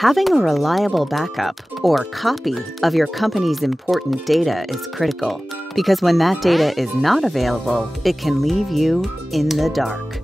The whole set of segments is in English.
Having a reliable backup or copy of your company's important data is critical because when that data is not available, it can leave you in the dark.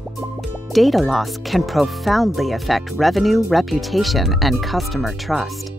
Data loss can profoundly affect revenue, reputation, and customer trust.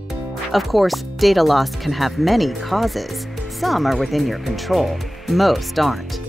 Of course, data loss can have many causes. Some are within your control, most aren't.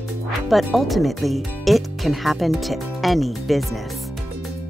But ultimately, it can happen to any business.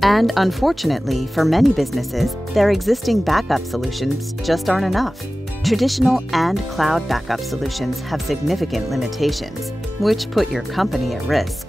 And unfortunately, for many businesses, their existing backup solutions just aren't enough. Traditional and cloud backup solutions have significant limitations, which put your company at risk.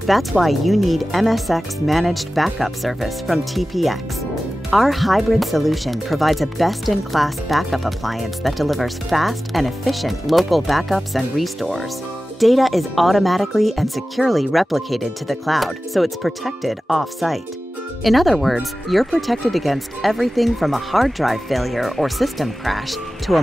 That's why you need MSx Managed Backup Service from TPx. Our hybrid solution provides a best in class backup appliance that delivers fast and efficient local backups and restores. Data is automatically and securely replicated to the cloud, so it's protected off site. In other words, you're protected against everything from a hard drive failure or system crash to a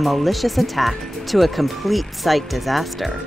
malicious attack to a complete site disaster.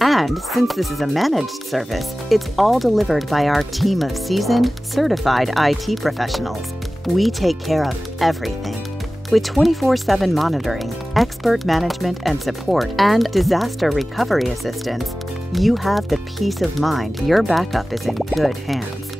And since this is a managed service, it's all delivered by our team of seasoned, certified IT professionals. We take care of everything. With 24 7 monitoring, expert management and support, and disaster recovery assistance, you have the peace of mind your backup is in good hands.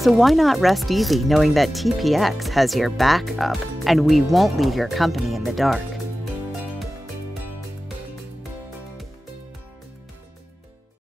So why not rest easy knowing that TPx has your backup and we won't leave your company in the dark?